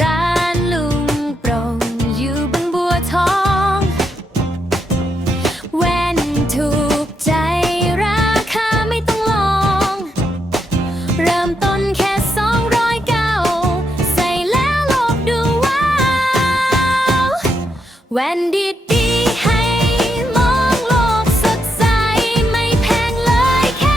ร้านลุงปรงอยู่บนบัวทอง แวนถูกใจราคาไม่ต้องลอง เริ่มต้นแค่สองร้อยเก้าใสแล้วโลกดูว้าว แวนดีดี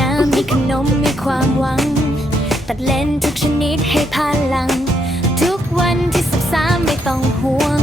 น้ำ มีขนม มีความหวัง ตัดเลนทุกชนิดให้พลัง ทุกวันที่สิบสามไม่ต้องห่วง